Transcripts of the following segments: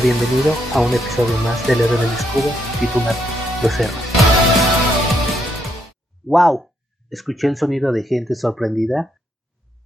Bienvenido a un episodio más del Héroe del Escudo titulado Los Héroes. ¡Wow! Escuché el sonido de gente sorprendida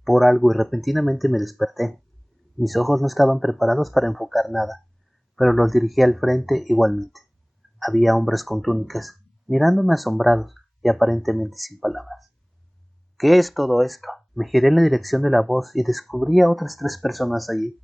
por algo y repentinamente me desperté. Mis ojos no estaban preparados para enfocar nada, pero los dirigí al frente igualmente. Había hombres con túnicas, mirándome asombrados y aparentemente sin palabras. ¿Qué es todo esto? Me giré en la dirección de la voz y descubrí a otras tres personas allí.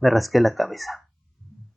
Me rasqué la cabeza.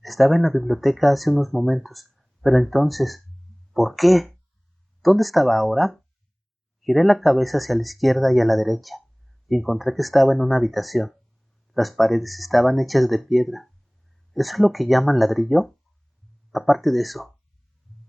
Estaba en la biblioteca hace unos momentos, pero entonces, ¿por qué? ¿Dónde estaba ahora? Giré la cabeza hacia la izquierda y a la derecha, y encontré que estaba en una habitación. Las paredes estaban hechas de piedra. ¿Eso es lo que llaman ladrillo? Aparte de eso,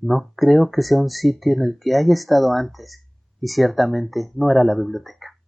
no creo que sea un sitio en el que haya estado antes, y ciertamente no era la biblioteca.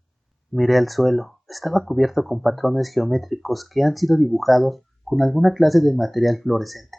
Miré al suelo. Estaba cubierto con patrones geométricos que han sido dibujados con alguna clase de material fluorescente.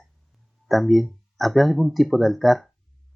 También había algún tipo de altar.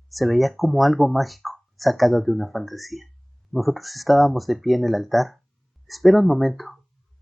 Se veía como algo mágico sacado de una fantasía. Nosotros estábamos de pie en el altar. Espera un momento.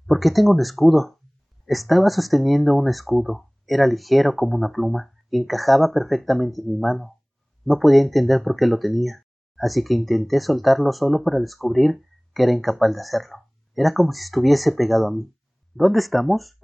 ¿Por qué tengo un escudo? Estaba sosteniendo un escudo. Era ligero como una pluma y encajaba perfectamente en mi mano. No podía entender por qué lo tenía, así que intenté soltarlo solo para descubrir que era incapaz de hacerlo. Era como si estuviese pegado a mí. ¿Dónde estamos?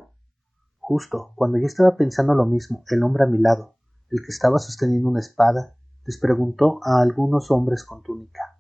Justo cuando yo estaba pensando lo mismo, el hombre a mi lado, el que estaba sosteniendo una espada, les preguntó a algunos hombres con túnica.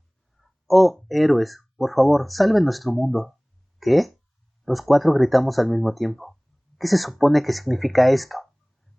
Oh, héroes, por favor, salven nuestro mundo. ¿Qué? Los cuatro gritamos al mismo tiempo. ¿Qué se supone que significa esto?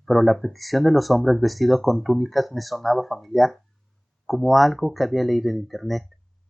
Pero la petición de los hombres vestidos con túnicas me sonaba familiar, como algo que había leído en Internet.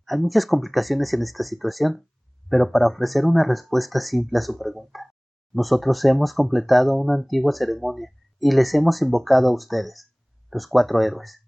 Hay muchas complicaciones en esta situación, pero para ofrecer una respuesta simple a su pregunta. Nosotros hemos completado una antigua ceremonia y les hemos invocado a ustedes, los cuatro héroes.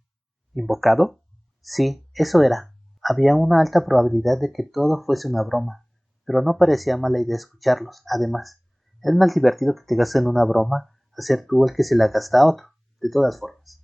¿Invocado? Sí, eso era. Había una alta probabilidad de que todo fuese una broma, pero no parecía mala idea escucharlos. Además, es más divertido que te gasten una broma a ser tú el que se la gasta a otro, de todas formas.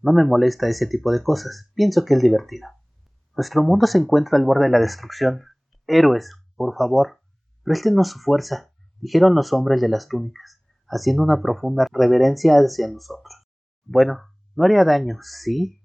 No me molesta ese tipo de cosas, pienso que es divertido. Nuestro mundo se encuentra al borde de la destrucción. Héroes, por favor, préstenos su fuerza, dijeron los hombres de las túnicas, haciendo una profunda reverencia hacia nosotros. Bueno, no haría daño, ¿sí?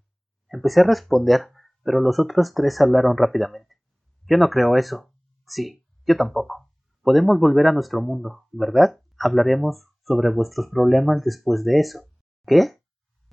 Empecé a responder, pero los otros tres hablaron rápidamente. Yo no creo eso. Sí, yo tampoco. Podemos volver a nuestro mundo, ¿verdad? Hablaremos sobre vuestros problemas después de eso. ¿Qué?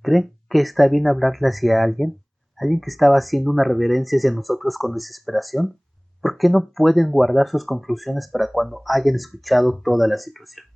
¿Creen que está bien hablarle hacia alguien? ¿Alguien que estaba haciendo una reverencia hacia nosotros con desesperación? ¿Por qué no pueden guardar sus conclusiones para cuando hayan escuchado toda la situación?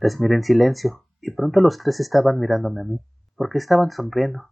Les miré en silencio, y pronto los tres estaban mirándome a mí, porque estaban sonriendo.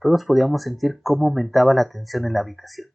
Todos podíamos sentir cómo aumentaba la tensión en la habitación.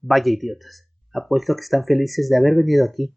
Vaya idiotas. Apuesto a que están felices de haber venido aquí.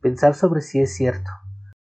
Pensar sobre si es cierto.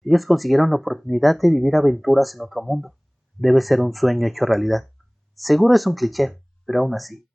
Ellos consiguieron la oportunidad de vivir aventuras en otro mundo. Debe ser un sueño hecho realidad. Seguro es un cliché, pero aún así.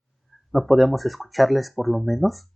¿No podemos escucharles por lo menos?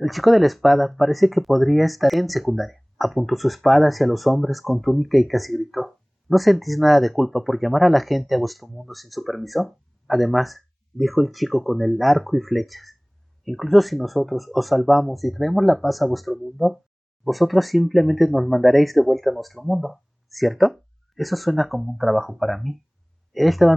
El chico de la espada parece que podría estar en secundaria. Apuntó su espada hacia los hombres con túnica y casi gritó. ¿No sentís nada de culpa por llamar a la gente a vuestro mundo sin su permiso? Además, dijo el chico con el arco y flechas, incluso si nosotros os salvamos y traemos la paz a vuestro mundo, vosotros simplemente nos mandaréis de vuelta a nuestro mundo, ¿cierto? Eso suena como un trabajo para mí. Él estaba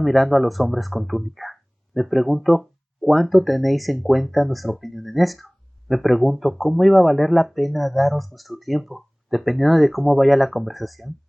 mirando a los hombres con túnica. Me pregunto cuánto tenéis en cuenta nuestra opinión en esto. Me pregunto cómo iba a valer la pena daros nuestro tiempo, dependiendo de cómo vaya la conversación.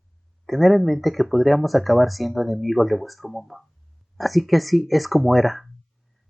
Tener en mente que podríamos acabar siendo enemigos de vuestro mundo. Así que así es como era.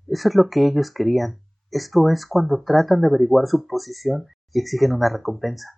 Eso es lo que ellos querían. Esto es cuando tratan de averiguar su posición y exigen una recompensa.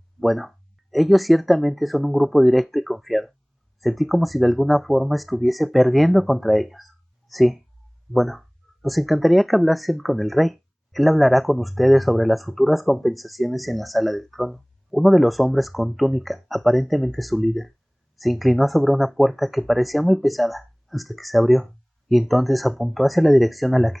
Bueno, ellos ciertamente son un grupo directo y confiado. Sentí como si de alguna forma estuviese perdiendo contra ellos. Sí, bueno, nos encantaría que hablasen con el rey. Él hablará con ustedes sobre las futuras compensaciones en la sala del trono. Uno de los hombres con túnica, aparentemente su líder, se inclinó sobre una puerta que parecía muy pesada hasta que se abrió, y entonces apuntó hacia la dirección a la que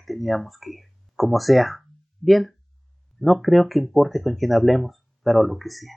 teníamos que ir. Como sea. Bien. No creo que importe con quién hablemos, pero lo que sea.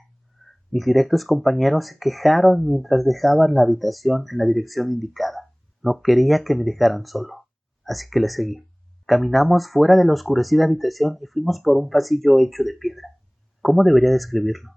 Mis directos compañeros se quejaron mientras dejaban la habitación en la dirección indicada. No quería que me dejaran solo, así que le seguí. Caminamos fuera de la oscurecida habitación y fuimos por un pasillo hecho de piedra. ¿Cómo debería describirlo?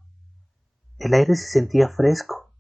El aire se sentía fresco,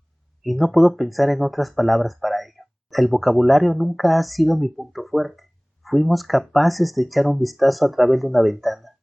y no puedo pensar en otras palabras para ello. El vocabulario nunca ha sido mi punto fuerte. Fuimos capaces de echar un vistazo a través de una ventana,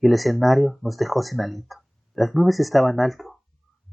y el escenario nos dejó sin aliento. Las nubes estaban alto,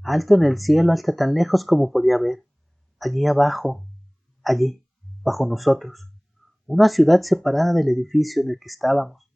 alto en el cielo, hasta tan lejos como podía ver. Allí abajo, allí, bajo nosotros, una ciudad separada del edificio en el que estábamos,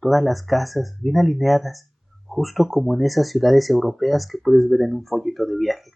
todas las casas bien alineadas, justo como en esas ciudades europeas que puedes ver en un folleto de viaje.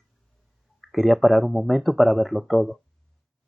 Quería parar un momento para verlo todo,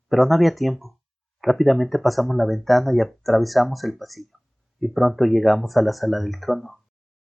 pero no había tiempo. Rápidamente pasamos la ventana y atravesamos el pasillo, y pronto llegamos a la sala del trono.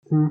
Mm,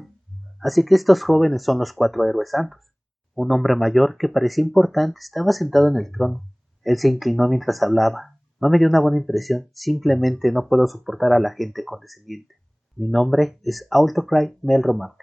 así que estos jóvenes son los cuatro héroes santos. Un hombre mayor que parecía importante estaba sentado en el trono. Él se inclinó mientras hablaba. No me dio una buena impresión, simplemente no puedo soportar a la gente condescendiente. Mi nombre es Autocry Melromark,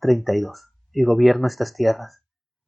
32, y gobierno estas tierras.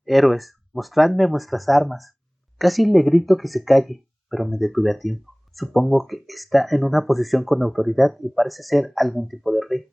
Héroes, mostradme vuestras armas. Casi le grito que se calle, pero me detuve a tiempo. Supongo que está en una posición con autoridad y parece ser algún tipo de rey.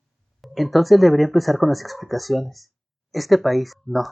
Entonces debería empezar con las explicaciones. Este país, no.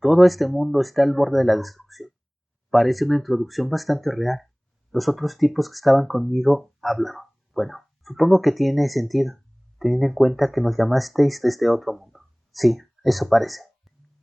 Todo este mundo está al borde de la destrucción. Parece una introducción bastante real. Los otros tipos que estaban conmigo hablaron. Bueno, supongo que tiene sentido teniendo en cuenta que nos llamasteis desde otro mundo. Sí, eso parece.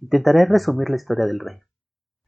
Intentaré resumir la historia del rey.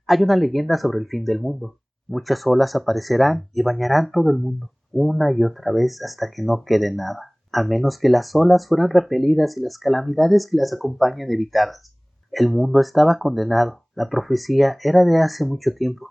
Hay una leyenda sobre el fin del mundo. Muchas olas aparecerán y bañarán todo el mundo, una y otra vez hasta que no quede nada, a menos que las olas fueran repelidas y las calamidades que las acompañan evitadas. El mundo estaba condenado, la profecía era de hace mucho tiempo,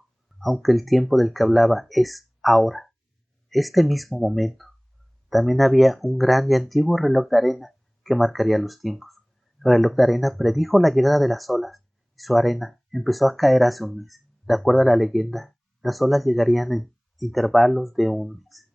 aunque el tiempo del que hablaba es ahora, este mismo momento. También había un gran y antiguo reloj de arena que marcaría los tiempos. El reloj de arena predijo la llegada de las olas, y su arena empezó a caer hace un mes. De acuerdo a la leyenda, las olas llegarían en intervalos de un mes.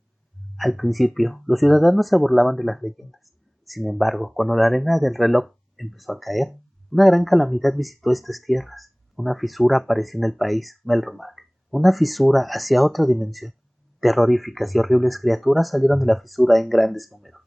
Al principio, los ciudadanos se burlaban de las leyendas. Sin embargo, cuando la arena del reloj empezó a caer, una gran calamidad visitó estas tierras. Una fisura apareció en el país, Melromark. Una fisura hacia otra dimensión. Terroríficas y horribles criaturas salieron de la fisura en grandes números.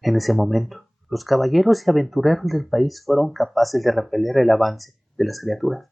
En ese momento, los caballeros y aventureros del país fueron capaces de repeler el avance de las criaturas.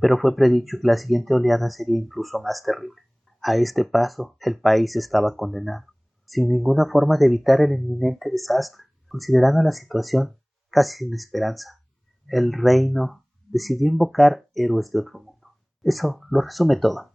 Pero fue predicho que la siguiente oleada sería incluso más terrible. A este paso, el país estaba condenado, sin ninguna forma de evitar el inminente desastre, considerando la situación casi sin esperanza. El reino decidió invocar héroes de otro mundo. Eso lo resume todo.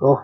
Oh,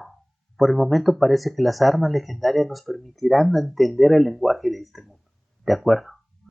por el momento parece que las armas legendarias nos permitirán entender el lenguaje de este mundo. De acuerdo,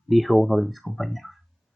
dijo uno de mis compañeros.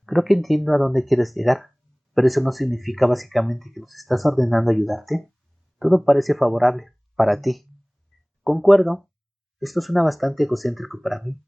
Creo que entiendo a dónde quieres llegar, pero eso no significa básicamente que nos estás ordenando ayudarte. Todo parece favorable para ti. Concuerdo. Esto suena bastante egocéntrico para mí.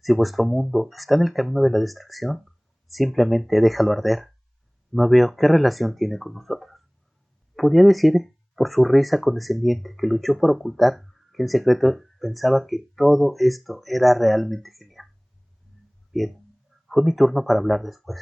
Si vuestro mundo está en el camino de la destrucción, simplemente déjalo arder. No veo qué relación tiene con nosotros. Podría decir por su risa condescendiente que luchó por ocultar que en secreto pensaba que todo esto era realmente genial. Bien, fue mi turno para hablar después.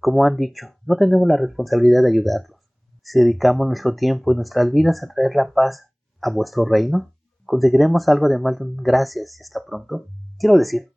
Como han dicho, no tenemos la responsabilidad de ayudarlos. Si dedicamos nuestro tiempo y nuestras vidas a traer la paz a vuestro reino, conseguiremos algo de mal gracias y hasta pronto. Quiero decir,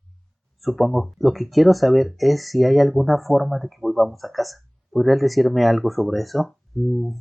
supongo, lo que quiero saber es si hay alguna forma de que volvamos a casa. ¿Podrías decirme algo sobre eso? Mm,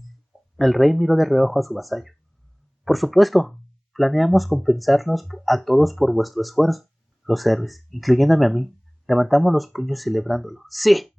el rey miró de reojo a su vasallo. Por supuesto, planeamos compensarnos a todos por vuestro esfuerzo. Los héroes, incluyéndome a mí, levantamos los puños celebrándolo. Sí.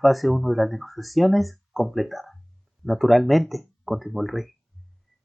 Fase 1 de las negociaciones completada. Naturalmente, continuó el rey.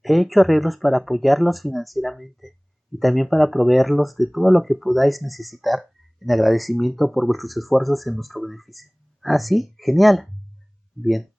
He hecho arreglos para apoyarlos financieramente y también para proveerlos de todo lo que podáis necesitar en agradecimiento por vuestros esfuerzos en nuestro beneficio. Ah, sí, genial. Bien,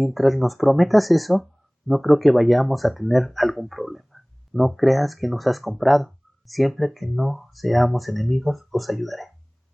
Mientras nos prometas eso, no creo que vayamos a tener algún problema. No creas que nos has comprado. Siempre que no seamos enemigos, os ayudaré.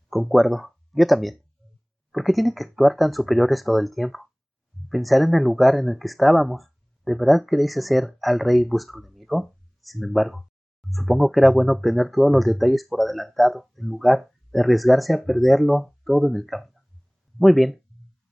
Concuerdo. Yo también. ¿Por qué tienen que actuar tan superiores todo el tiempo? Pensar en el lugar en el que estábamos. ¿De verdad queréis hacer al rey vuestro enemigo? Sin embargo, supongo que era bueno obtener todos los detalles por adelantado, en lugar de arriesgarse a perderlo todo en el camino. Muy bien.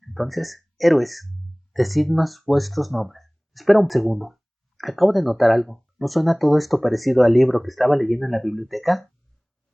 Entonces, héroes, Decidnos vuestros nombres. Espera un segundo. Acabo de notar algo. ¿No suena todo esto parecido al libro que estaba leyendo en la biblioteca?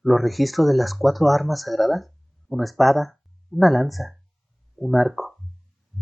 Los registros de las cuatro armas sagradas. Una espada, una lanza, un arco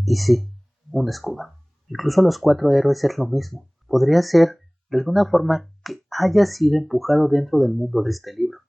y sí, un escudo. Incluso los cuatro héroes es lo mismo. Podría ser, de alguna forma, que haya sido empujado dentro del mundo de este libro.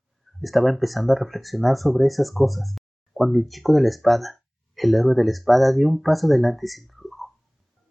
Estaba empezando a reflexionar sobre esas cosas, cuando el chico de la espada, el héroe de la espada, dio un paso adelante introdujo.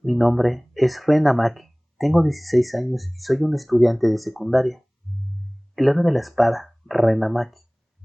Mi nombre es Ren Amaki, tengo 16 años y soy un estudiante de secundaria. El héroe de la espada, Ren Amaki,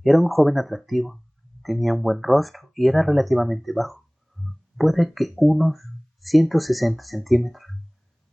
era un joven atractivo, tenía un buen rostro y era relativamente bajo, puede que unos 160 centímetros.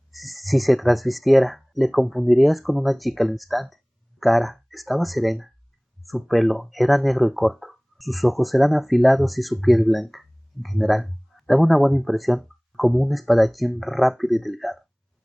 Si se trasvistiera, le confundirías con una chica al instante. Cara estaba serena, su pelo era negro y corto, sus ojos eran afilados y su piel blanca. En general, daba una buena impresión, como un espadachín rápido y delgado.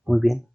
Muy bien,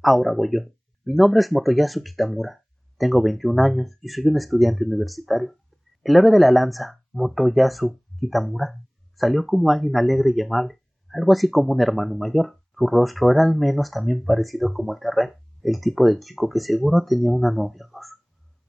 ahora voy yo. Mi nombre es Motoyasu Kitamura. Tengo 21 años y soy un estudiante universitario. El héroe de la lanza, Motoyasu Kitamura, salió como alguien alegre y amable, algo así como un hermano mayor. Su rostro era al menos también parecido como el de Ren, el tipo de chico que seguro tenía una novia o dos.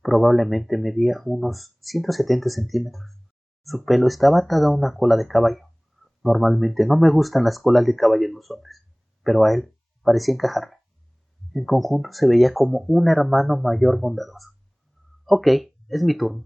Probablemente medía unos 170 centímetros. Su pelo estaba atado a una cola de caballo. Normalmente no me gustan las colas de caballo en los hombres, pero a él parecía encajarle. En conjunto se veía como un hermano mayor bondadoso. Ok, es mi turno.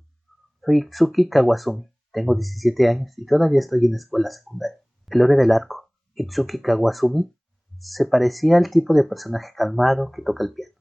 Soy Itsuki Kawasumi. Tengo 17 años y todavía estoy en escuela secundaria. El héroe del arco, Itsuki Kawasumi, se parecía al tipo de personaje calmado que toca el piano.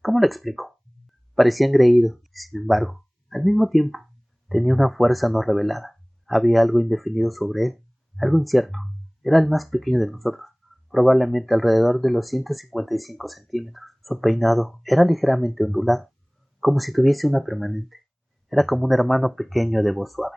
¿Cómo lo explico? Parecía engreído, sin embargo, al mismo tiempo, tenía una fuerza no revelada. Había algo indefinido sobre él, algo incierto. Era el más pequeño de nosotros, probablemente alrededor de los 155 centímetros. Su peinado era ligeramente ondulado, como si tuviese una permanente. Era como un hermano pequeño de voz suave.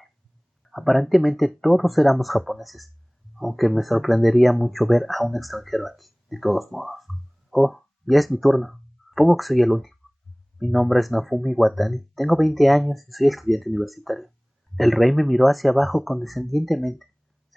Aparentemente todos éramos japoneses, aunque me sorprendería mucho ver a un extranjero aquí, de todos modos. Oh, ya es mi turno. Supongo que soy el último. Mi nombre es Nafumi Watani, tengo 20 años y soy estudiante universitario. El rey me miró hacia abajo condescendientemente.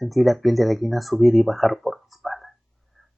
Sentí la piel de gallina subir y bajar por mi espalda.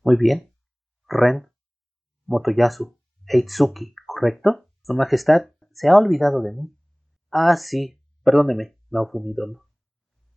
Muy bien. Ren, Motoyasu, Eitsuki, ¿correcto? Su Majestad se ha olvidado de mí. Ah, sí, perdóneme, Naofumi Dono.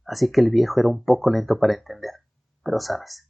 Así que el viejo era un poco lento para entender. Pero sabes,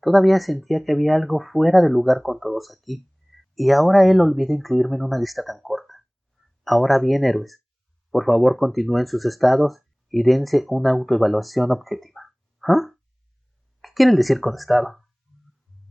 todavía sentía que había algo fuera de lugar con todos aquí y ahora él olvida incluirme en una lista tan corta. Ahora bien, héroes, por favor continúen sus estados y dense una autoevaluación objetiva. ¿Ah? ¿Qué quieren decir con estado?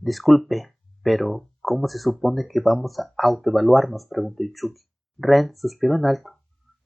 Disculpe, pero ¿cómo se supone que vamos a autoevaluarnos? preguntó Itsuki. Ren suspiró en alto,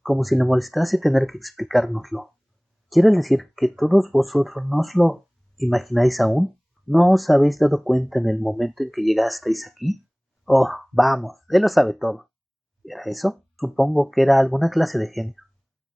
como si le molestase tener que explicárnoslo. ¿Quiere decir que todos vosotros no os lo imagináis aún? ¿No os habéis dado cuenta en el momento en que llegasteis aquí? Oh, vamos, él lo sabe todo. ¿Era eso? Supongo que era alguna clase de genio.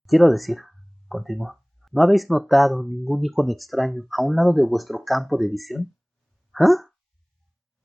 Quiero decir, continuó, ¿no habéis notado ningún icono extraño a un lado de vuestro campo de visión? ¿Ah?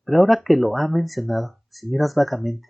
Pero ahora que lo ha mencionado, si miras vagamente,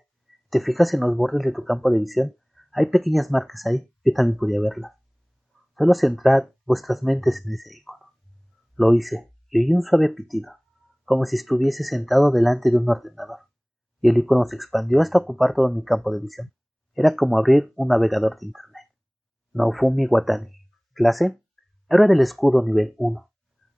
te fijas en los bordes de tu campo de visión, hay pequeñas marcas ahí, yo también podía verlas. Solo centrad vuestras mentes en ese icono. Lo hice y oí un suave pitido, como si estuviese sentado delante de un ordenador y el icono se expandió hasta ocupar todo mi campo de visión. Era como abrir un navegador de Internet. Naofumi Watani. Clase. Héroe del escudo nivel 1.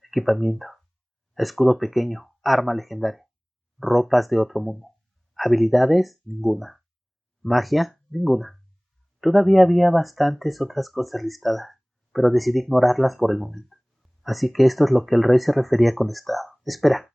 Equipamiento. Escudo pequeño. Arma legendaria. Ropas de otro mundo. Habilidades. Ninguna. Magia. Ninguna. Todavía había bastantes otras cosas listadas, pero decidí ignorarlas por el momento. Así que esto es lo que el rey se refería con estado. Espera,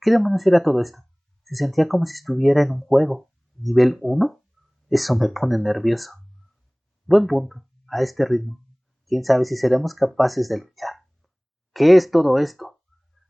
¿qué demonios era todo esto? Se sentía como si estuviera en un juego. ¿Nivel 1? Eso me pone nervioso. Buen punto. A este ritmo. Quién sabe si seremos capaces de luchar. ¿Qué es todo esto?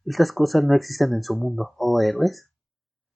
Estas cosas no existen en su mundo, ¿oh héroes?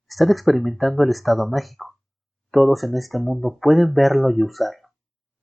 Están experimentando el estado mágico. Todos en este mundo pueden verlo y usarlo.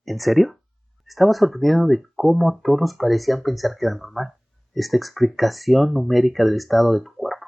¿En serio? Estaba sorprendido de cómo todos parecían pensar que era normal, esta explicación numérica del estado de tu cuerpo.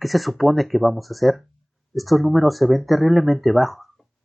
¿Qué se supone que vamos a hacer? Estos números se ven terriblemente bajos.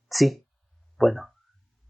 Sí. Bueno,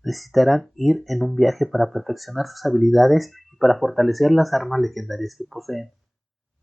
necesitarán ir en un viaje para perfeccionar sus habilidades y para fortalecer las armas legendarias que poseen.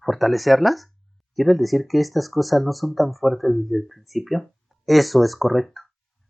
¿Fortalecerlas? ¿Quieres decir que estas cosas no son tan fuertes desde el principio? Eso es correcto.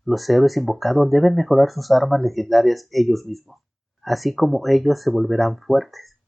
Los héroes invocados deben mejorar sus armas legendarias ellos mismos, así como ellos se volverán fuertes.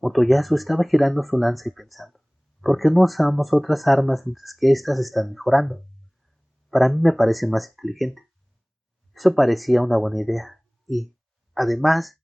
Motoyasu estaba girando su lanza y pensando. ¿Por qué no usamos otras armas mientras que éstas están mejorando? Para mí me parece más inteligente. Eso parecía una buena idea. Y, además,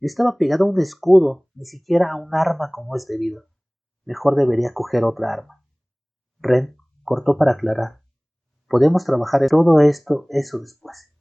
yo estaba pegado a un escudo, ni siquiera a un arma como es debido. Mejor debería coger otra arma. Ren cortó para aclarar. Podemos trabajar en todo esto, eso después.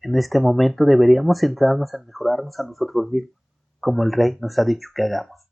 En este momento deberíamos centrarnos en mejorarnos a nosotros mismos, como el rey nos ha dicho que hagamos.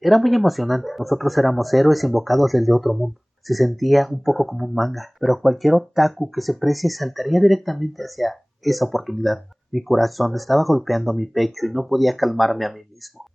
Era muy emocionante. Nosotros éramos héroes invocados del de otro mundo. Se sentía un poco como un manga, pero cualquier otaku que se precie saltaría directamente hacia esa oportunidad. Mi corazón estaba golpeando mi pecho y no podía calmarme a mí mismo.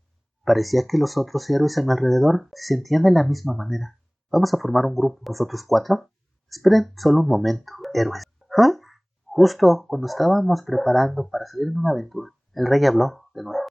Parecía que los otros héroes a mi alrededor se sentían de la misma manera. Vamos a formar un grupo, nosotros cuatro. Esperen solo un momento, héroes. ¿Ah? Justo cuando estábamos preparando para salir en una aventura, el rey habló de nuevo.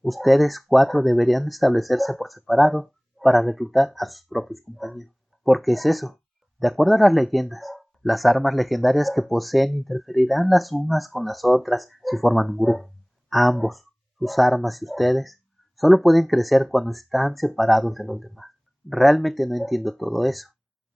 Ustedes cuatro deberían establecerse por separado para reclutar a sus propios compañeros. ¿Por qué es eso? De acuerdo a las leyendas, las armas legendarias que poseen interferirán las unas con las otras si forman un grupo. Ambos, sus armas y ustedes, solo pueden crecer cuando están separados de los demás. Realmente no entiendo todo eso.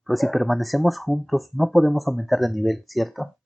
Pero si permanecemos juntos no podemos aumentar de nivel, ¿cierto?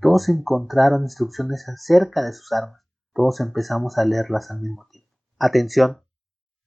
Todos encontraron instrucciones acerca de sus armas. Todos empezamos a leerlas al mismo tiempo. Atención.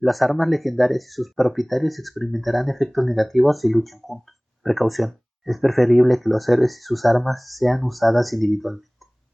Las armas legendarias y sus propietarios experimentarán efectos negativos si luchan juntos. Precaución. Es preferible que los héroes y sus armas sean usadas individualmente.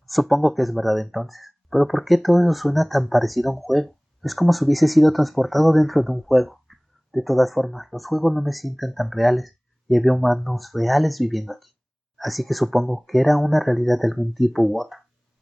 Supongo que es verdad entonces. Pero ¿por qué todo eso suena tan parecido a un juego? Es como si hubiese sido transportado dentro de un juego. De todas formas, los juegos no me sientan tan reales y había humanos reales viviendo aquí así que supongo que era una realidad de algún tipo u otro.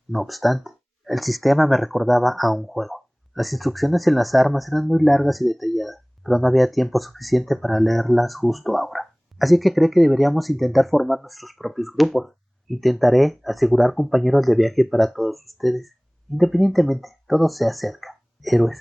No obstante, el sistema me recordaba a un juego. Las instrucciones en las armas eran muy largas y detalladas, pero no había tiempo suficiente para leerlas justo ahora. Así que creo que deberíamos intentar formar nuestros propios grupos. Intentaré asegurar compañeros de viaje para todos ustedes. Independientemente, todo se acerca. Héroes,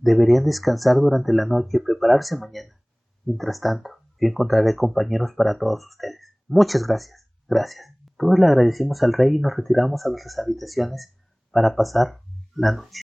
deberían descansar durante la noche y prepararse mañana. Mientras tanto, yo encontraré compañeros para todos ustedes. Muchas gracias. Gracias. Todos le agradecimos al rey y nos retiramos a nuestras habitaciones para pasar la noche.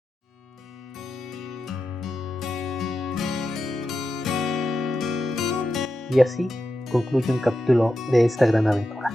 Y así concluye un capítulo de esta gran aventura.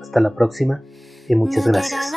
Hasta la próxima y muchas gracias.